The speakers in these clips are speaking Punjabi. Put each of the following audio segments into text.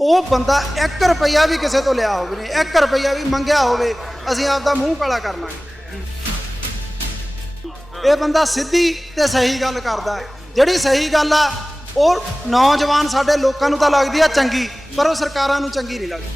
ਉਹ ਬੰਦਾ 1 ਰੁਪਈਆ ਵੀ ਕਿਸੇ ਤੋਂ ਲਿਆ ਹੋਵੇ ਨਹੀਂ 1 ਰੁਪਈਆ ਵੀ ਮੰਗਿਆ ਹੋਵੇ, ਅਸੀਂ ਆਪਦਾ ਮੂੰਹ ਕਾਲਾ ਕਰ ਲਾਂਗੇ ਇਹ ਬੰਦਾ ਸਿੱਧੀ ਤੇ ਸਹੀ ਗੱਲ ਕਰਦਾ ਜਿਹੜੀ ਸਹੀ ਗੱਲ ਆ, ਉਹ ਨੌਜਵਾਨ ਸਾਡੇ ਲੋਕਾਂ ਨੂੰ ਤਾਂ ਲੱਗਦੀ ਆ ਚੰਗੀ, ਪਰ ਉਹ ਸਰਕਾਰਾਂ ਨੂੰ ਚੰਗੀ ਨਹੀਂ ਲੱਗਦੀ।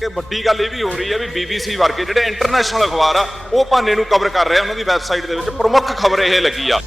ਕਿ ਵੱਡੀ ਗੱਲ ਇਹ ਵੀ ਹੋ ਰਹੀ ਹੈ ਵੀ BBC ਵਰਗੇ ਜਿਹੜੇ ਇੰਟਰਨੈਸ਼ਨਲ ਅਖਬਾਰ ਆ, ਉਹ ਭਾਨੇ ਨੂੰ ਕਵਰ ਕਰ ਰਿਹਾ ਉਹਨਾਂ ਦੀ ਵੈਬਸਾਈਟ ਦੇ ਵਿੱਚ ਪ੍ਰਮੁੱਖ ਖਬਰ ਇਹ ਲੱਗੀ ਆ।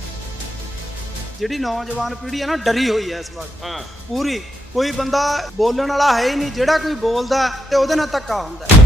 ਜਿਹੜੀ ਨੌਜਵਾਨ ਪੀੜ੍ਹੀ ਆ ਨਾ ਡਰੀ ਹੋਈ ਐ ਇਸ ਵਕਤ ਹਾਂ। ਪੂਰੀ। ਕੋਈ ਬੰਦਾ ਬੋਲਣ ਵਾਲਾ ਹੈ ਹੀ ਨਹੀਂ ਜਿਹੜਾ ਕੋਈ ਬੋਲਦਾ ਤੇ ਉਹਦੇ ਨਾਲ ਧੱਕਾ ਹੁੰਦਾ ਹੈ।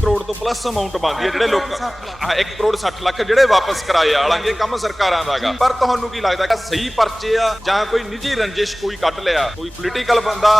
ਕਰੋੜ ਤੋਂ ਪਲੱਸ ਅਮਾਉਂਟ ਬਣਦੀ ਹੈ ਜਿਹੜੇ ਲੋਕ ਹਾਂ 1 ਕਰੋੜ 60 ਲੱਖ ਜਿਹੜੇ ਵਾਪਸ ਕਰਾਏ ਆ ਹਾਲਾਂਕਿ ਇਹ ਕੰਮ ਸਰਕਾਰਾਂ ਦਾ ਹੈਗਾ। ਪਰ ਤੁਹਾਨੂੰ ਕੀ ਲੱਗਦਾ ਕਿ ਸਹੀ ਪਰਚੇ ਆ ਜਾਂ ਕੋਈ ਨਿੱਜੀ ਰੰਜਿਸ਼ ਕੋਈ ਕੱਢ ਲਿਆ? ਕੋਈ ਪੋਲੀਟੀਕਲ ਬੰਦਾ?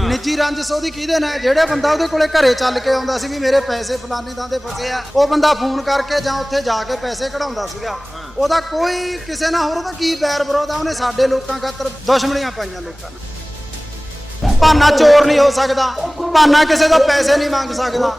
ਨਿੱਜੀ ਰੰਜਸ ਉਹਦੀ ਕਿਹਦੇ ਨਾਲ ਹੈ? ਜਿਹੜੇ ਬੰਦਾ ਉਹਦੇ ਕੋਲੇ ਘਰੇ ਚੱਲ ਕੇ ਆਉਂਦਾ ਸੀ ਵੀ ਮੇਰੇ ਪੈਸੇ ਫਲਾਨੀ ਥਾਂ ਤੇ ਫਸੇ ਆ ਉਹ ਬੰਦਾ ਫੋਨ ਕਰਕੇ ਜਾਂ ਉੱਥੇ ਜਾ ਕੇ ਪੈਸੇ ਕਢਾਉਂਦਾ ਸੀਗਾ। ਉਹਦਾ ਕੋਈ ਕਿਸੇ ਨਾਲ ਹੋਰ ਉਹਦਾ ਕੀ ਬੈਰ ਵਿਰੋਧ ਆ? ਉਹਨੇ ਸਾਡੇ ਲੋਕਾਂ ਖਾਤਰ ਦੁਸ਼ਮਣੀਆਂ ਪਾਈਆਂ ਲੋਕਾਂ ਨਾਲ। ਭਾਨਾ ਚੋਰ ਨਹੀਂ ਹੋ ਸਕਦਾ। ਭਾਨਾ ਕਿਸੇ ਤੋਂ ਪੈਸੇ ਨਹੀਂ ਮੰਗ ਸਕਦਾ।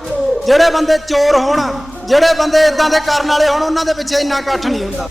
ਜਿਹੜੇ ਬੰਦੇ ਚੋਰ ਹੋਣ, ਜਿਹੜੇ ਬੰਦੇ ਇਦਾਂ ਦੇ ਕਰਨ ਵਾਲੇ ਹੋਣ, ਉਹਨਾਂ ਦੇ ਪਿੱਛੇ ਇੰਨਾ ਇਕੱਠ ਨਹੀਂ ਹੁੰਦਾ।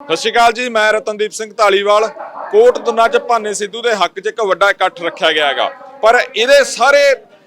ਸਤਿ ਸ਼੍ਰੀ ਅਕਾਲ ਜੀ, ਮੈਂ ਰਤਨਦੀਪ ਸਿੰਘ ਢਾਲੀਵਾਲ ਕੋਟ ਦੁਨਾ ਚ ਭਾਨੇ ਸਿੱਧੂ ਦੇ ਹੱਕ 'ਚ ਇੱਕ ਵੱਡਾ ਇਕੱਠ ਰੱਖਿਆ ਗਿਆ ਹੈਗਾ। ਪਰ ਇਹਦੇ ਸਾਰੇ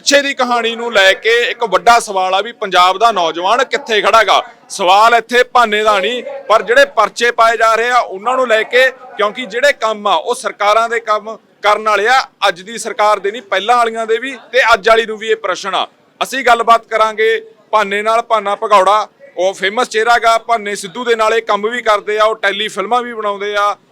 ਪਿੱਛੇ ਦੀ ਕਹਾਣੀ ਨੂੰ ਲੈ ਕੇ ਇੱਕ ਵੱਡਾ ਸਵਾਲ ਆ ਵੀ ਪੰਜਾਬ ਦਾ ਨੌਜਵਾਨ ਕਿੱਥੇ ਖੜਾਗਾ? ਸਵਾਲ ਇੱਥੇ ਭਾਨੇ ਦਾ ਨਹੀਂ, ਪਰ ਜਿਹੜੇ ਪਰਚੇ ਪਾਏ ਜਾ ਰਹੇ ਆ, ਉਹਨਾਂ ਨੂੰ ਲੈ ਕੇ ਕਿਉਂਕਿ ਜਿਹੜੇ ਕੰਮ ਆ, ਉਹ ਸਰਕਾਰਾਂ ਦੇ ਕੰਮ ਕਰਨ ਵਾਲੇ ਆ, ਅੱਜ ਦੀ ਸਰਕਾਰ ਦੇ ਨਹੀਂ, ਪਹਿਲਾਂ ਵਾਲੀਆਂ ਦੇ ਵੀ ਤੇ ਅੱਜ ਵਾਲੀ ਨੂੰ ਵੀ ਇਹ ਪ੍ਰਸ਼ਨ ਆ। ਅਸੀਂ ਗੱਲਬਾਤ ਕਰਾਂਗੇ ਭਾਨੇ ਨਾਲ, ਭਾਨਾ ਭਗੌੜਾ। ਉਹ ਫੇਮਸ ਚਿਹਰਾ ਗਾ, ਭਾਨੇ ਸਿੱਧੂ ਦੇ ਨਾਲ ਇਹ ਕੰਮ ਵੀ ਕਰਦੇ ਆ, ਉਹ ਟੈਲੀ ਫਿਲਮਾਂ ਵੀ ਬਣਾਉਂਦੇ ਆ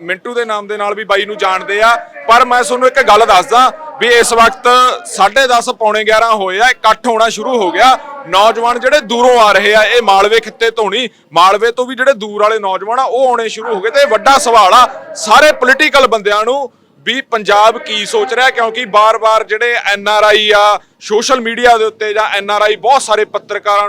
ਮਿੰਟੂ ਦੇ ਨਾਮ ਦੇ ਨਾਲ ਵੀ ਬਾਈ ਨੂੰ ਜਾਣਦੇ ਆ। ਪਰ ਮੈਂ ਤੁਹਾਨੂੰ ਇੱਕ ਗੱਲ ਦੱਸਦਾ ਵੀ ਇਸ ਵਕਤ 10:30 ਪੌਣੇ 11 ਹੋਏ ਆ, ਇਕੱਠ ਹੋਣਾ ਸ਼ੁਰੂ ਹੋ ਗਿਆ। ਨੌਜਵਾਨ ਜਿਹੜੇ ਦੂਰੋਂ ਆ ਰਹੇ ਆ, ਇਹ ਮਾਲਵੇ ਖਿੱਤੇ ਤੋਂ ਨਹੀਂ, ਮਾਲਵੇ ਤੋਂ ਵੀ ਜਿਹੜੇ ਦੂਰ ਵਾਲੇ ਨੌਜਵਾਨ ਆ, ਉਹ ਆਉਣੇ ਸ਼ੁਰੂ ਹੋ ਗਏ। ਤੇ ਵੱਡਾ ਸਵਾਲ ਆ, ਸਾਰੇ ਪੋਲੀਟੀਕਲ ਬੰਦਿਆਂ ਨੂੰ ਵੀ ਪੰਜਾਬ ਕੀ ਸੋਚ ਰਿਹਾ, ਕਿਉਂਕਿ ਬਾਰ-ਬਾਰ ਜਿਹੜੇ ਐਨ ਆਰ ਆਈ ਆ ਸੋਸ਼ਲ ਮੀਡੀਆ ਦੇ ਉੱਤੇ ਜਾਂ ਐਨ ਆਰ ਆਈ, ਬਹੁਤ ਸਾਰੇ ਪੱਤਰਕਾਰਾਂ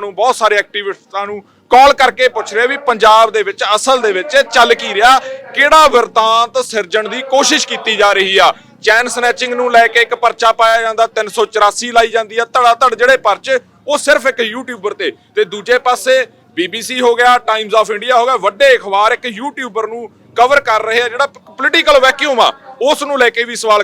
ਨੂੰ, ਬਹੁਤ ਸਾਰੇ ਐਕਟਿਵਿਸਟਾਂ ਨੂੰ ਕਾਲ ਕਰਕੇ ਪੁੱਛ ਰਿਹਾ ਵੀ ਪੰਜਾਬ ਦੇ ਵਿੱਚ, ਅਸਲ ਦੇ ਵਿੱਚ ਚੱਲ ਕੀ ਰਿਹਾ, ਕਿਹੜਾ ਵਰਤਾਂਤ ਸਿਰਜਣ ਦੀ ਕੋਸ਼ਿਸ਼ ਕੀਤੀ ਜਾ ਰਹੀ ਆ। ਚੈਨ ਸਨੈਚਿੰਗ ਨੂੰ ਲੈ ਕੇ ਇੱਕ ਪਰਚਾ ਪਾਇਆ ਜਾਂਦਾ 384 ਲਾਈ ਜਾਂਦੀ ਆ ਧੜਾ ਧੜ ਜਿਹੜੇ ਪਰਚੇ, ਉਹ ਸਿਰਫ ਇੱਕ ਯੂਟਿਊਬਰ ਤੇ। ਤੇ ਦੂਜੇ ਪਾਸੇ BBC ਹੋ ਗਿਆ ਟਾਈਮਜ਼ ਆਫ ਇੰਡੀਆ ਹੋ ਗਿਆ, ਵੱਡੇ ਅਖਬਾਰ ਇੱਕ ਯੂਟਿਊਬਰ ਨੂੰ ਕਵਰ ਕਰ ਰਹੇ ਆ, ਜਿਹੜਾ ਪੋਲੀਟੀਕਲ ਵੈਕਿਊਮ ਆ, ਉਸ ਨੂੰ ਲੈ ਕੇ ਵੀ ਸਵਾਲ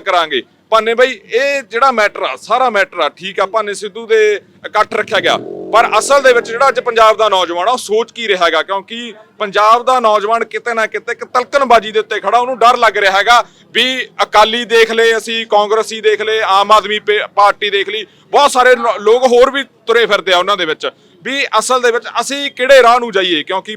ਕਰਾਂਗੇ। ਭਾਨੇ ਬਾਈ, ਇਹ ਜਿਹੜਾ ਮੈਟਰ ਆ, ਸਾਰਾ ਮੈਟਰ ਆ, ਠੀਕ ਆ, ਭਾਨੇ ਸਿੱਧੂ ਦੇ ਇਕੱਠ ਰੱਖਿਆ ਗਿਆ। ਪਰ ਅਸਲ ਦੇ ਵਿੱਚ ਜਿਹੜਾ ਅੱਜ ਪੰਜਾਬ ਦਾ ਨੌਜਵਾਨ ਆ, ਉਹ ਸੋਚ ਕੀ ਰਿਹਾ ਹੈਗਾ? ਕਿਉਂਕਿ ਪੰਜਾਬ ਦਾ ਨੌਜਵਾਨ ਕਿਤੇ ਨਾ ਕਿਤੇ ਇੱਕ ਤਲਕਣਬਾਜੀ ਦੇ ਉੱਤੇ ਖੜਾ, ਉਹਨੂੰ ਡਰ ਲੱਗ ਰਿਹਾ ਹੈਗਾ ਵੀ ਅਕਾਲੀ ਦੇਖ ਲਏ ਅਸੀਂ, ਕਾਂਗਰਸੀ ਦੇਖ ਲਏ, ਆਮ ਆਦਮੀ ਪੇ- ਪਾਰਟੀ ਦੇਖ ਲਈ। ਬਹੁਤ ਸਾਰੇ ਲੋਕ ਹੋਰ ਵੀ ਤੁਰੇ ਫਿਰਦੇ ਆ ਉਹਨਾਂ ਦੇ ਵਿੱਚ ਵੀ ਅਸਲ ਦੇ ਵਿੱਚ ਅਸੀਂ ਕਿਹੜੇ ਰਾਹ ਨੂੰ ਜਾਈਏ? ਕਿਉਂਕਿ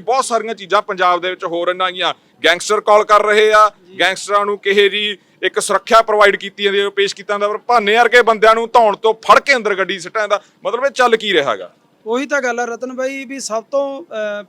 ਬਹੁਤ ਸਾਰੀਆਂ ਚੀਜ਼ਾਂ ਪੰਜਾਬ ਦੇ ਵਿੱਚ ਹੋ ਰਹੀਆਂ ਗੀਆਂ। ਗੈਂਗਸਟਰ ਕਾਲ ਕਰ ਰਹੇ ਆ, ਗੈਂਗਸਟਰਾਂ ਨੂੰ ਕਿਹੇ ਜੀ ਇੱਕ ਸੁਰੱਖਿਆ ਪ੍ਰੋਵਾਈਡ ਕੀਤੀ ਜਾਂਦੀ ਹੈ ਪੇਸ਼ ਕੀਤਾ ਜਾਂਦਾ ਪਰ ਭਾਨੇ ਵਰਗੇ ਬੰਦਿਆਂ ਨੂੰ ਧੌਣ ਤੋਂ ਫੜ ਕੇ ਅੰਦਰ ਗੱਡੀ ਸਿੱਟਾਂ ਦਾ ਮਤਲਬ ਇਹ ਚੱਲ ਕੀ ਰਿਹਾ ਹੈਗਾ? ਉਹੀ ਤਾਂ ਗੱਲ ਹੈ ਰਤਨ ਬਾਈ ਵੀ ਸਭ ਤੋਂ ਅਹ,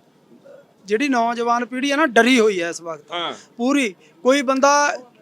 ਜਿਹੜੀ ਨੌਜਵਾਨ ਪੀੜ੍ਹੀ ਹੈ ਨਾ ਡਰੀ ਹੋਈ ਹੈ ਇਸ ਵਕਤ। ਪੂਰੀ ਕੋਈ ਬੰਦਾ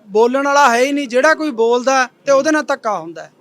ਬੋਲਣ ਵਾਲਾ ਹੈ ਹੀ ਨਹੀਂ ਜਿਹੜਾ ਕੋਈ ਬੋਲਦਾ ਤੇ ਉਹਦੇ ਨਾਲ ਧੱਕਾ ਹੁੰਦਾ ਹੈ।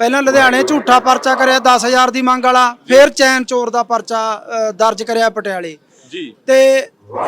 ਪਹਿਲਾਂ ਲੁਧਿਆਣੇ ਝੂਠਾ ਪਰਚਾ ਕਰਿਆ 10000 ਦੀ ਮੰਗ ਵਾਲਾ ਫਿਰ ਚੈਨ ਚੋਰ ਦਾ ਪਰਚਾ ਅਹ, ਦਰਜ ਕਰਿਆ ਪਟਿਆਲੇ। ਜੀ। ਤੇ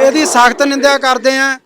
ਇਹਦੀ ਸਖਤ ਨਿੰਦਿਆ ਕਰਦੇ ਆ।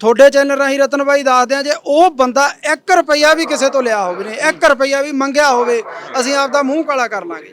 ਤੁਹਾਡੇ ਚੈਨਲ ਰਾਹੀਂ ਰਤਨ ਬਾਈ ਦੱਸਦੇ ਆ ਜੇ ਉਹ ਬੰਦਾ 1 ਰੁਪਈਆ ਵੀ ਕਿਸੇ ਤੋਂ ਲਿਆ ਹੋਵੇ ਨਹੀਂ 1 ਰੁਪਈਆ ਵੀ ਮੰਗਿਆ ਹੋਵੇ ਅਸੀਂ ਆਪਦਾ ਮੂੰਹ ਕਾਲਾ ਕਰ ਲਾਂਗੇ।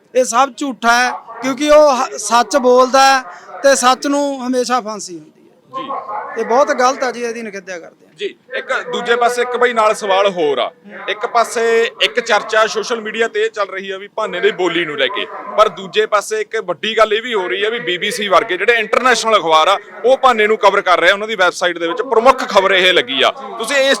ਇਹ ਸਭ ਝੂਠਾ ਹੈ ਕਿਉਂਕਿ ਉਹ ਹ- ਸੱਚ ਬੋਲਦਾ ਹੈ ਤੇ ਸੱਚ ਨੂੰ ਹਮੇਸ਼ਾ ਫਾਂਸੀ ਹੁੰਦੀ ਹੈ। ਜੀ। ਇਹ ਬਹੁਤ ਗਲਤ ਹੈ ਜੀ ਇਹਦੀ ਨਿਖੇਧਿਆ ਕਰਦੇ ਆ। ਜੀ ਇੱਕ ਦੂਜੇ ਪਾਸੇ ਇੱਕ ਬਈ ਨਾਲ ਸਵਾਲ ਹੋਰ ਆ। ਇੱਕ ਪਾਸੇ ਇੱਕ ਚਰਚਾ ਸੋਸ਼ਲ ਮੀਡੀਆ ਤੇ ਇਹ ਚੱਲ ਰਹੀ ਆ ਵੀ ਭਾਨੇ ਦੀ ਬੋਲੀ ਨੂੰ ਲੈ ਕੇ। ਪਰ ਦੂਜੇ ਪਾਸੇ ਇੱਕ ਵੱਡੀ ਗੱਲ ਇਹ ਵੀ ਹੋ ਰਹੀ ਆ ਵੀ BBC ਵਰਗੇ ਜਿਹੜੇ ਇੰਟਰਨੈਸ਼ਨਲ ਅਖਬਾਰ ਆ ਉਹ ਭਾਨੇ ਨੂੰ ਕਵਰ ਕਰ ਰਹੇ ਆ ਉਹਨਾਂ ਦੀ ਵੈਬਸਾਈਟ ਦੇ ਵਿੱਚ ਪ੍ਰਮੁੱਖ ਖਬਰ ਇਹ ਲੱਗੀ ਆ। ਤੁਸੀਂ ਇਸ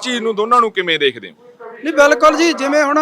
ਚੀਜ਼ ਨੂੰ ਦੋਨਾਂ ਨੂੰ ਕਿਵੇਂ ਦੇਖਦੇ ਹੋ? ਨਹੀਂ, ਬਿਲਕੁਲ ਜੀ, ਜਿਵੇਂ ਹੁਣ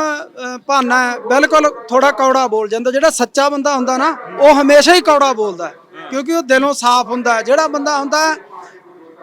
ਭਾਨਾ ਹੈ, ਬਿਲਕੁਲ ਥੋੜਾ ਕੌੜਾ ਬੋਲ ਜਾਂਦਾ, ਜਿਹੜਾ ਸੱਚਾ ਬੰਦਾ ਹੁੰਦਾ ਨਾ, ਉਹ ਹਮੇਸ਼ਾ ਹੀ ਕੌੜਾ ਬੋਲਦਾ ਕਿਉਂਕਿ ਉਹ ਦਿਲੋਂ ਸਾਫ਼ ਹੁੰਦਾ ਜਿਹੜਾ ਬੰਦਾ ਹੁੰਦਾ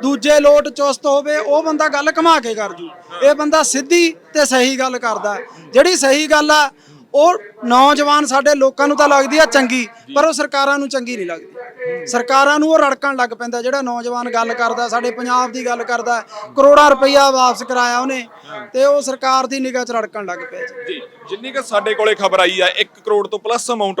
ਦੂਜੇ ਲੋਟ ਚੁਸਤ ਹੋਵੇ, ਉਹ ਬੰਦਾ ਗੱਲ ਘੁਮਾ ਕੇ ਕਰ ਜੂ। ਇਹ ਬੰਦਾ ਸਿੱਧੀ ਤੇ ਸਹੀ ਗੱਲ ਕਰਦਾ ਜਿਹੜੀ ਸਹੀ ਗੱਲ ਆ ਉਹ ਨੌਜਵਾਨ ਸਾਡੇ ਲੋਕਾਂ ਨੂੰ ਤਾਂ ਲੱਗਦੀ ਆ ਚੰਗੀ ਪਰ ਉਹ ਸਰਕਾਰਾਂ ਨੂੰ ਚੰਗੀ ਨਹੀਂ ਲੱਗਦੀ। ਸਰਕਾਰਾਂ ਨੂੰ ਉਹ ਰੜਕਣ ਲੱਗ ਪੈਂਦਾ ਜਿਹੜਾ ਨੌਜਵਾਨ ਗੱਲ ਕਰਦਾ ਸਾਡੇ ਪੰਜਾਬ ਦੀ ਗੱਲ ਕਰਦਾ ਕਰੋੜਾਂ ਰੁਪਈਆ ਵਾਪਸ ਕਰਾਇਆ ਉਹਨੇ ਤੇ ਉਹ ਸਰਕਾਰ ਦੀ ਨਿਗਾਹ 'ਚ ਰੜਕਣ ਲੱਗ ਪਿਆ ਜੀ। ਜਿੰਨੀ ਕਿ ਸਾਡੇ ਕੋਲੇ ਖਬਰ ਆਈ ਆ 1 ਕਰੋੜ ਤੋਂ ਪਲੱਸ ਅਮਾਉਂਟ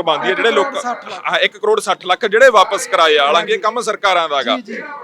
ਬਣਦੀ ਹੈ ਜਿਹੜੇ ਲੋਕ ਹਾਂ 1 ਕਰੋੜ 60 ਲੱਖ ਜਿਹੜੇ ਵਾਪਸ ਕਰਾਏ ਆ ਹਾਲਾਂਕਿ ਕੰਮ ਸਰਕਾਰਾਂ ਦਾ ਹੈਗਾ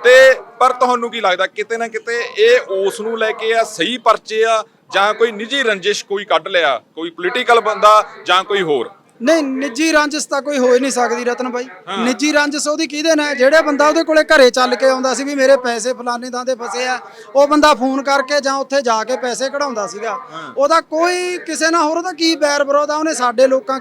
ਤੇ ਪਰ ਤੁਹਾਨੂੰ ਕੀ ਲੱਗਦਾ ਕਿਤੇ ਨਾ ਕਿਤੇ ਇਹ ਉਸ ਨੂੰ ਲੈ ਕੇ ਆ ਸਹੀ ਪਰਚੇ ਆ ਜਾਂ ਕੋਈ ਨਿੱਜੀ ਰੰਜਿਸ਼ ਕੋਈ ਕੱਢ ਲਿਆ ਕੋਈ ਪੋਲੀਟੀਕਲ ਬੰਦਾ ਜਾਂ ਕੋਈ ਹੋਰ? ਨਹੀਂ ਨਿੱਜੀ ਰੰਜਸ ਤਾਂ ਕੋਈ ਹੋ ਹੀ ਨਹੀਂ ਸਕਦੀ ਰਤਨ ਬਾਈ। ਨਿੱਜੀ ਰੰਜਸ ਉਹਦੀ ਕਿਹਦੇ ਨਾਲ? ਜਿਹੜੇ ਬੰਦਾ ਉਹਦੇ ਕੋਲੇ ਘਰੇ ਚੱਲ ਕੇ ਆਉਂਦਾ ਸੀ ਵੀ ਮੇਰੇ ਪੈਸੇ ਫਲਾਣੇ ਥਾਂ ਤੇ ਫਸੇ ਆ ਉਹ ਬੰਦਾ ਫੋਨ ਕਰਕੇ ਜਾਂ ਉੱਥੇ ਜਾ ਕੇ ਪੈਸੇ ਕਢਾਉਂਦਾ ਸੀਗਾ। ਉਹਦਾ ਕੋਈ ਕਿਸੇ ਨਾਲ ਹੋਰ ਉਹਦਾ ਕੀ ਬੈਰ ਵਿਰੋਧ ਆ? ਉਹਨੇ ਸਾਡੇ ਲੋਕਾਂ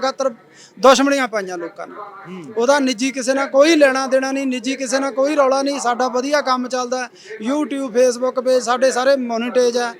ਖਾਤਰ ਦੁਸ਼ਮਣੀਆਂ ਪਾਈਆਂ ਲੋਕਾਂ ਨੇ। ਉਹਦਾ ਨਿੱਜੀ ਕਿਸੇ ਨਾਲ ਕੋਈ ਲੈਣਾ ਦੇਣਾ ਨਹੀਂ ਨਿੱਜੀ ਕਿਸੇ ਨਾਲ ਕੋਈ ਰੌਲਾ ਨਹੀਂ ਸਾਡਾ ਵਧੀਆ ਕੰਮ ਚੱਲਦਾ। YouTube Facebook ਪੇਜ ਸਾਡੇ ਸਾਰੇ ਮੋਨੀਟੇਜ ਹੈ।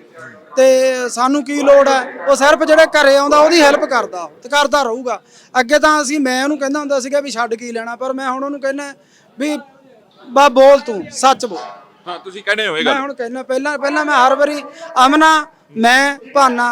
ਤੇ ਸਾਨੂੰ ਕੀ ਲੋੜ ਹੈ ਉਹ ਸਿਰਫ ਜਿਹੜੇ ਘਰੇ ਆਉਂਦਾ ਉਹਦੀ ਹੈਲਪ ਕਰਦਾ ਉਹ ਤੇ ਕਰਦਾ ਰਹੂਗਾ। ਅੱਗੇ ਤਾਂ ਅਸੀਂ ਮੈਂ ਉਹਨੂੰ ਕਹਿੰਦਾ ਹੁੰਦਾ ਸੀਗਾ ਵੀ ਛੱਡ ਕੀ ਲੈਣਾ ਪਰ ਮੈਂ ਹੁਣ ਉਹਨੂੰ ਕਹਿੰਦਾ ਵੀ ਬਾ ਬੋਲ ਤੂੰ ਸੱਚ ਬੋਲ। ਹਾਂ ਤੁਸੀਂ ਕਹਿੰਦੇ ਹੋਏਗਾ ਮੈਂ ਹੁਣ ਕਹਿੰਦਾ ਪਹਿਲਾਂ ਪਹਿਲਾਂ ਮੈਂ ਹਰ ਵਾਰੀ ਅਮਨਾ ਮੈਂ ਭਾਨਾ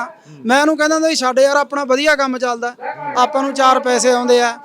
ਮੈਂ ਉਹਨੂੰ ਕਹਿੰਦਾ ਹੁੰਦਾ ਵੀ ਛੱਡ ਯਾਰ ਆਪਣਾ ਵਧੀਆ ਕੰਮ ਚੱਲਦਾ ਆਪਾਂ ਨੂੰ ਚਾਰ ਪੈਸੇ ਆਉਂਦੇ ਆ।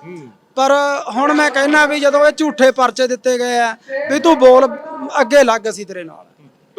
ਪਰ ਹੁਣ ਮੈਂ ਕਹਿੰਦਾ ਵੀ ਜਦੋਂ ਇਹ ਝੂਠੇ ਪਰਚੇ ਦਿੱਤੇ ਗਏ ਆ ਵੀ ਤੂੰ ਬੋਲ ਅੱਗੇ ਲੱਗ ਅਸੀਂ ਤੇਰੇ ਨਾਲ।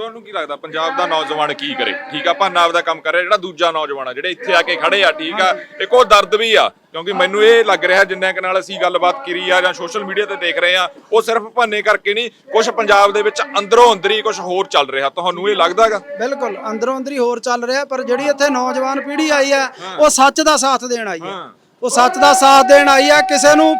ਤੁਹਾਨੂੰ ਕੀ ਲੱਗਦਾ ਪੰਜਾਬ ਦਾ ਨੌਜਵਾਨ ਕੀ ਕਰੇ? ਠੀਕ ਆ ਭਾਨਾ ਆਪਦਾ ਕੰਮ ਕਰ ਰਿਹਾ ਜਿਹੜਾ ਦੂਜਾ ਨੌਜਵਾਨ ਆ ਜਿਹੜੇ ਇੱਥੇ ਆ ਕੇ ਖੜੇ ਆ ਠੀਕ ਆ ਇੱਕ ਉਹ ਦਰਦ ਵੀ ਆ ਕਿਉਂਕਿ ਮੈਨੂੰ ਇਹ ਲੱਗ ਰਿਹਾ ਜਿੰਨਿਆਂ ਕੁ ਨਾਲ ਅਸੀਂ ਗੱਲਬਾਤ ਕਰੀ ਆ ਜਾਂ ਸੋਸ਼ਲ ਮੀਡੀਆ ਤੇ ਦੇਖ ਰਹੇ ਆ ਉਹ ਸਿਰਫ ਭਾਨੇ ਕਰਕੇ ਨਹੀਂ ਕੁਝ ਪੰਜਾਬ ਦੇ ਵਿੱਚ ਅੰਦਰੋਂ ਅੰਦਰੀ ਕੁਝ ਹੋਰ ਚੱਲ ਰਿਹਾ। ਤੁਹਾਨੂੰ ਇਹ ਲੱਗਦਾਗਾ ਬਿਲਕੁਲ ਅੰਦਰੋਂ ਅੰਦਰੀ ਹੋਰ ਚੱਲ ਰਿਹਾ ਪਰ ਜਿਹੜੀ ਇੱਥੇ ਨੌਜਵਾਨ ਪੀੜ੍ਹੀ ਆਈ ਆ ਉਹ ਸੱਚ ਦਾ ਸਾਥ ਦੇਣ ਆਈ ਆ। ਉਹ ਸੱਚ ਦਾ ਸਾਥ ਦੇਣ ਆਈ ਆ ਕਿਸੇ ਨੂੰ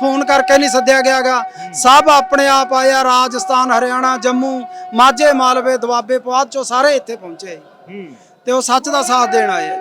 ਫੋਨ ਕਰਕੇ ਨਹੀਂ ਸੱਦਿਆ ਗਿਆਗਾ। ਸਭ ਆਪਣੇ ਆਪ ਆਏ ਆ ਰਾਜਸਥਾਨ ਹਰਿਆਣਾ ਜੰਮੂ ਮਾਝੇ ਮਾਲਵੇ ਦੁਆਬੇ ਪੁਆਧ ਚੋਂ ਸਾਰੇ ਇੱਥੇ ਪਹੁੰਚੇ। ਤੇ ਉਹ ਸੱਚ ਦਾ ਸਾਥ ਦੇਣ ਆਏ ਆ।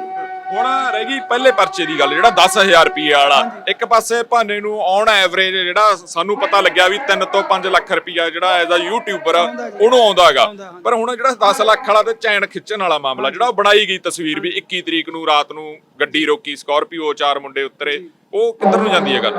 ਹੁਣ ਰਹਿ ਗਈ ਪਹਿਲੇ ਪਰਚੇ ਦੀ ਗੱਲ ਜਿਹੜਾ 10000 ਰੁਪਏ ਵਾਲਾ। ਇੱਕ ਪਾਸੇ ਭਾਨੇ ਨੂੰ ਔਨ ਐਵਰੇਜ ਜਿਹੜਾ ਸਾਨੂੰ ਪਤਾ ਲੱਗਿਆ ਵੀ 3 ਤੋਂ 5 ਲੱਖ ਰੁਪਇਆ ਜਿਹੜਾ ਐਜ਼ ਅ ਯੂਟਿਊਬਰ ਉਹਨੂੰ ਆਉਂਦਾ ਹੈਗਾ। ਪਰ ਹੁਣ ਜਿਹੜਾ 10 ਲੱਖ ਵਾਲਾ ਤੇ ਚੈਨ ਖਿੱਚਣ ਵਾਲਾ ਮਾਮਲਾ ਜਿਹੜਾ ਉਹ ਬਣਾਈ ਗਈ ਤਸਵੀਰ ਵੀ 21 ਤਰੀਕ ਨੂੰ ਰਾਤ ਨੂੰ ਗੱਡੀ ਰੋਕੀ ਸਕਾਰਪੀਓ ਚਾਰ ਮੁੰਡੇ ਉਤਰੇ ਉਹ ਕਿੱਧਰ ਨੂੰ ਜਾਂਦੀ ਹੈ ਗੱਲ?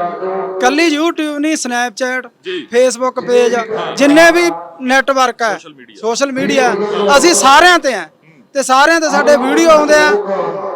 ਕੱਲੀ YouTube ਨਹੀਂ ਸਨੈਪਚੈਟ ਜੀ। ਫੇਸਬੁੱਕ ਪੇਜ ਜਿੰਨੇ ਵੀ ਨੈਟਵਰਕ ਹੈ। ਸੋਸ਼ਲ ਮੀਡੀਆ ਅਸੀਂ ਸਾਰਿਆਂ ਤੇ ਆ। ਤੇ ਸਾਰਿਆਂ ਤੇ ਸਾਡੇ ਵੀਡੀਓ ਆਉਂਦੇ ਆ।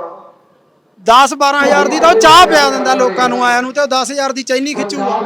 10 12000 ਦੀ ਤਾਂ ਉਹ ਚਾਹ ਪਿਆ ਦਿੰਦਾ ਲੋਕਾਂ ਨੂੰ ਆਇਆਂ ਨੂੰ ਤੇ ਉਹ 10000 ਦੀ ਚੈਨੀ ਖਿੱਚੂਗਾ।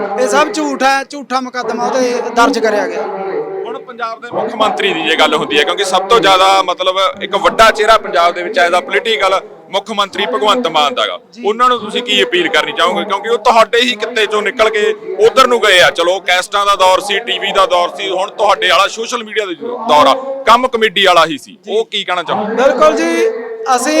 ਇਹ ਸਭ ਝੂਠ ਹੈ ਝੂਠਾ ਮੁਕੱਦਮਾ ਉਹਤੇ ਦਰਜ ਕਰਿਆ ਗਿਆ। ਹੁਣ ਪੰਜਾਬ ਦੇ ਮੁੱਖ ਮੰਤਰੀ ਦੀ ਇਹ ਗੱਲ ਹੁੰਦੀ ਹੈ ਕਿਉਂਕਿ ਸਭ ਤੋਂ ਜ਼ਿਆਦਾ ਮਤਲਬ ਇੱਕ ਵੱਡਾ ਚਿਹਰਾ ਪੰਜਾਬ ਦੇ ਵਿੱਚ ਐਜ਼ ਪੋਲੀਟੀਕਲ ਮੁੱਖ ਮੰਤਰੀ ਭਗਵੰਤ ਮਾਨ ਦਾਗਾ ਉਹਨਾਂ ਨੂੰ ਤੁਸੀਂ ਕੀ ਅਪੀਲ ਕਰਨੀ ਚਾਹੋਗੇ? ਕਿਉਂਕਿ ਉਹ ਤੁਹਾਡੇ ਹੀ ਕਿੱਤੇ ਚੋਂ ਨਿਕਲ ਕੇ ਉਧਰ ਨੂੰ ਗਏ ਆ। ਚਲੋ ਕੈਸਟਾਂ ਦਾ ਦੌਰ ਸੀ ਟੀਵੀ ਦਾ ਦੌਰ ਸੀ ਹੁਣ ਤੁਹਾਡੇ ਵਾਲਾ ਸੋਸ਼ਲ ਮੀਡੀਆ ਦਾ ਦੌਰ ਆ। ਕੰਮ ਕਮੇਡੀ ਵਾਲਾ ਹੀ ਸੀ। ਉਹ ਕੀ ਕਹਿਣਾ ਚਾਹੋਗੇ? ਬਿਲਕੁਲ ਜੀ ਅਸੀਂ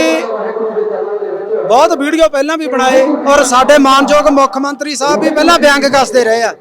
ਬਹੁਤ ਵੀਡੀਓ ਪਹਿਲਾਂ ਵੀ ਬਣਾਏ ਔਰ ਸਾਡੇ ਮਾਨਯੋਗ ਮੁੱਖ ਮੰਤਰੀ ਸਾਹਿਬ ਵੀ ਪਹਿਲਾਂ ਵਿਅੰਗ ਕੱਸਦੇ ਰਹੇ ਆ।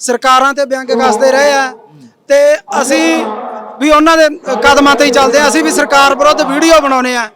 ਸਰਕਾਰਾਂ ਤੇ ਵਿਅੰਗ ਕੱਸਦੇ ਰਹੇ ਆ ਤੇ ਅਸੀਂ ਵੀ ਉਹਨਾਂ ਦੇ ਕਦਮਾਂ ਤੇ ਹੀ ਚੱਲਦੇ ਆ। ਅਸੀਂ ਵੀ ਸਰਕਾਰ ਵਿਰੁੱਧ ਵੀਡੀਓ ਬਣਾਉਨੇ ਆ।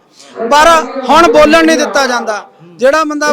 ਪਰ ਹੁਣ ਬੋਲਣ ਨਹੀਂ ਦਿੱਤਾ ਜਾਂਦਾ। ਜਿਹੜਾ ਬੰਦਾ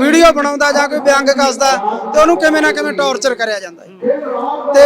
ਵੀਡੀਓ ਬਣਾਉਂਦਾ ਜਾਂ ਕੋਈ ਵਿਅੰਗ ਕੱਸਦਾ ਤੇ ਉਹਨੂੰ ਕਿਵੇਂ ਨਾ ਕਿਵੇਂ ਟੌਰਚਰ ਕਰਿਆ ਜਾਂਦਾ ਹੈ। ਤੇ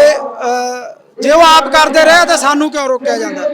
ਜੇ ਉਹ ਆਪ ਕਰਦੇ ਰਹੇ ਤਾਂ ਸਾਨੂੰ ਕਿਉਂ ਰੋਕਿਆ ਜਾਂਦਾ?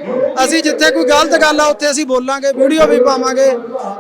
ਅਸੀਂ ਜਿੱਥੇ ਕੋਈ ਗਲਤ ਗੱਲ ਆ, ਉੱਥੇ ਅਸੀਂ ਬੋਲਾਂਗੇ, ਵੀਡੀਓ ਵੀ ਪਾਵਾਂਗੇ।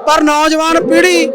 ਪਰ ਨੌਜਵਾਨ ਪੀੜ੍ਹੀ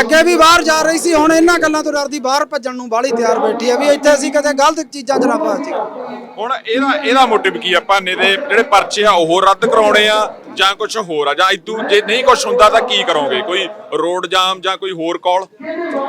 ਅੱਗੇ ਵੀ ਬਾਹਰ ਜਾ ਰਹੀ ਸੀ, ਹੁਣ ਇਹਨਾਂ ਗੱਲਾਂ ਤੋਂ ਡਰਦੀ, ਬਾਹਰ ਭੱਜਣ ਨੂੰ ਬਾਹਲੀ ਤਿਆਰ ਬੈਠੀ ਆ ਵੀ ਇੱਥੇ ਅਸੀਂ ਕਦੇ ਗਲਤ ਚੀਜ਼ਾਂ 'ਚ। ਨਾ ਫਸ ਜਾਈਏ ਹੁਣ ਇਹਦਾ ਇਹਦਾ ਮੋਟਿਵ ਕੀ ਆ? ਭਾਨੇ ਦੇ ਜਿਹੜੇ ਪਰਚੇ ਆ, ਉਹ ਰੱਦ ਕਰਾਉਣੇ ਆ। ਜਾਂ ਕੁਝ ਹੋਰ ਆ ਜਾਂ ਇਦੂ ਜੇ ਨਹੀਂ ਕੁਝ ਹੁੰਦਾ ਤਾਂ ਕੀ ਕਰੋਗੇ? ਕੋਈ ਰੋਡ ਜਾਮ ਜਾਂ ਕੋਈ ਹੋਰ ਕਾਲ?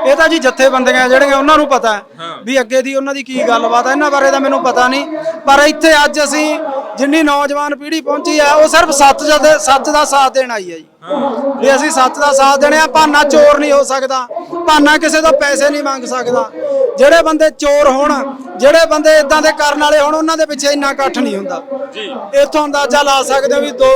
ਇਹ ਤਾਂ ਜੀ ਜਥੇਬੰਦੀਆਂ ਜਿਹੜੀਆਂ ਉਹਨਾਂ ਨੂੰ ਪਤਾ ਹੈ ਵੀ ਅੱਗੇ ਦੀ ਉਹਨਾਂ ਦੀ ਕੀ ਗੱਲਬਾਤ ਹੈ ਇਹਨਾਂ ਬਾਰੇ ਤਾਂ ਮੈਨੂੰ ਪਤਾ ਨਹੀਂ। ਪਰ ਇੱਥੇ ਅੱਜ ਅਸੀਂ ਜਿੰਨੀ ਨੌਜਵਾਨ ਪੀੜ੍ਹੀ ਪਹੁੰਚੀ ਹੈ ਉਹ ਸਿਰਫ ਸੱਚ ਜਦ ਸੱਚ ਦਾ ਸਾਥ ਦੇਣ ਆਈ ਹੈ ਜੀ। ਵੀ ਅਸੀਂ ਸੱਚ ਦਾ ਸਾਥ ਦੇਣੇ ਆ ਭਾਨਾ ਚੋਰ ਨਹੀਂ ਹੋ ਸਕਦਾ। ਭਾਨਾ ਕਿਸੇ ਤੋਂ ਪੈਸੇ ਨਹੀਂ ਮੰਗ ਸਕਦਾ। ਜਿਹੜੇ ਬੰਦੇ ਚੋਰ ਹੋਣ ਜਿਹੜੇ ਬੰਦੇ ਇਦਾਂ ਦੇ ਕਰਨ ਵਾਲੇ ਹੋਣ ਉਹਨਾਂ ਦੇ ਪਿੱਛੇ ਇੰਨਾ ਇਕੱਠ ਨਹੀਂ ਹੁੰਦਾ। ਜੀ। ਇੱਥੋਂ ਅੰਦਾਜ਼ਾ ਲਾ ਸਕਦੇ ਹੋ ਵੀ ਦੋ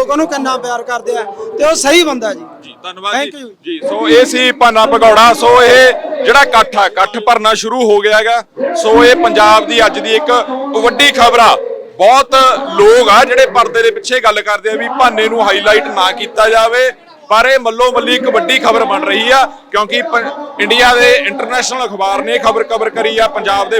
ਉਹਨੂੰ ਕਿੰਨਾ ਪਿਆਰ ਕਰਦੇ ਆ ਤੇ ਉਹ ਸਹੀ ਬੰਦਾ ਜੀ। ਜੀ ਧੰਨਵਾਦ ਜੀ। ਸੋ ਇਹ ਸੀ ਭਾਨਾ ਭਗੌੜਾ ਸੋ ਇਹ ਜਿਹੜਾ ਇਕੱਠ ਆ ਇਕੱਠ ਭਰਨਾ ਸ਼ੁਰੂ ਹੋ ਗਿਆ ਹੈਗਾ। ਸੋ ਇਹ ਪੰਜਾਬ ਦੀ ਅੱਜ ਦੀ ਇੱਕ ਵੱਡੀ ਖਬਰ ਆ। ਬਹੁਤ ਲੋਕ ਆ ਜਿਹੜੇ ਪਰਦੇ ਦੇ ਪਿੱਛੇ ਗੱਲ ਕਰਦੇ ਆ ਵੀ ਭਾਨੇ ਨੂੰ ਹਾਈਲਾਈਟ ਨਾ ਕੀਤਾ ਜਾਵੇ। ਪਰ ਇਹ ਮੱਲੋ ਮੱਲੀ ਇੱਕ ਵੱਡੀ ਖਬਰ ਬਣ ਰਹੀ ਆ, ਕਿਉਂਕਿ ਪ- ਇੰਡੀਆ ਦੇ ਇੰਟਰਨੈਸ਼ਨਲ ਅਖਬਾਰ ਨੇ ਖਬਰ ਕਵਰ ਕਰੀ ਆ, ਪੰਜਾਬ ਦੇ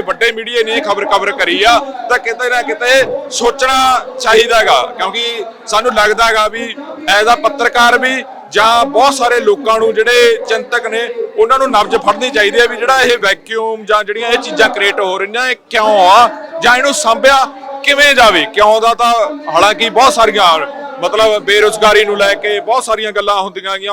ਵੱਡੇ ਮੀਡੀਆ ਨੇ ਖਬਰ ਕਵਰ ਕਰੀ ਆ, ਤਾਂ ਕਿਤੇ ਨਾ ਕਿਤੇ ਸੋਚਣਾ ਚਾਹੀਦਾਗਾ ਕਿਉਂਕਿ ਸਾਨੂੰ ਲੱਗਦਾਗਾ ਵੀ ਐਜ਼ ਆ ਪੱਤਰਕਾਰ ਵੀ ਜਾਂ ਬਹੁਤ ਸਾਰੇ ਲੋਕਾਂ ਨੂੰ ਜਿਹੜੇ ਚਿੰਤਕ ਨੇ, ਉਹਨਾਂ ਨੂੰ ਨਬਜ ਫੜਨੀ ਚਾਹੀਦੀ ਹੈ ਵੀ ਜਿਹੜਾ ਇਹ ਵੈਕਿਊਮ ਜਾਂ ਜਿਹੜੀਆਂ ਇਹ ਚੀਜ਼ਾਂ ਕ੍ਰੀਏਟ ਹੋ ਰਹੀਆਂ, ਇਹ ਕਿਉਂ ਆ, ਜਾਂ ਇਹਨੂੰ ਸੰਭਿਆ ਕਿਵੇਂ ਜਾਵੇ? ਕਿਉਂ ਦਾ ਤਾਂ ਹਾਲਾਂਕਿ ਬਹੁਤ ਸਾਰੀਆਂ ਮਤਲਬ ਬੇਰੁਜ਼ਗਾਰੀ ਨੂੰ ਲੈ ਕੇ ਬਹੁਤ ਸਾਰੀਆਂ ਗੱਲਾਂ ਹੁੰਦੀਆਂ ਗਈਆਂ,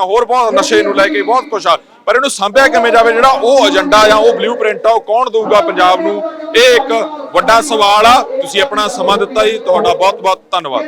ਹੋਰ ਬਹੁਤ ਨਸ਼ੇ ਨੂੰ ਲੈ ਕੇ ਬਹੁਤ ਕੁਝ ਆ। ਪਰ ਇਹਨੂੰ ਸੰਭਿਆ ਕਿਵੇਂ ਜਾਵੇ? ਜਿਹੜਾ ਉਹ ਏਜੰਡਾ ਜਾਂ ਉਹ ਬਲੂਪ੍ਰਿੰਟ ਆ, ਉਹ ਕੌਣ ਦਊਗਾ ਪੰਜਾਬ ਨੂੰ? ਇਹ ਇੱਕ ਵੱਡਾ ਸਵਾਲ ਆ। ਤੁਸੀਂ ਆਪਣਾ ਸਮਾਂ ਦਿੱਤਾ ਜੀ, ਤੁਹਾਡਾ ਬਹੁਤ ਬਹੁਤ ਧੰਨਵਾਦ।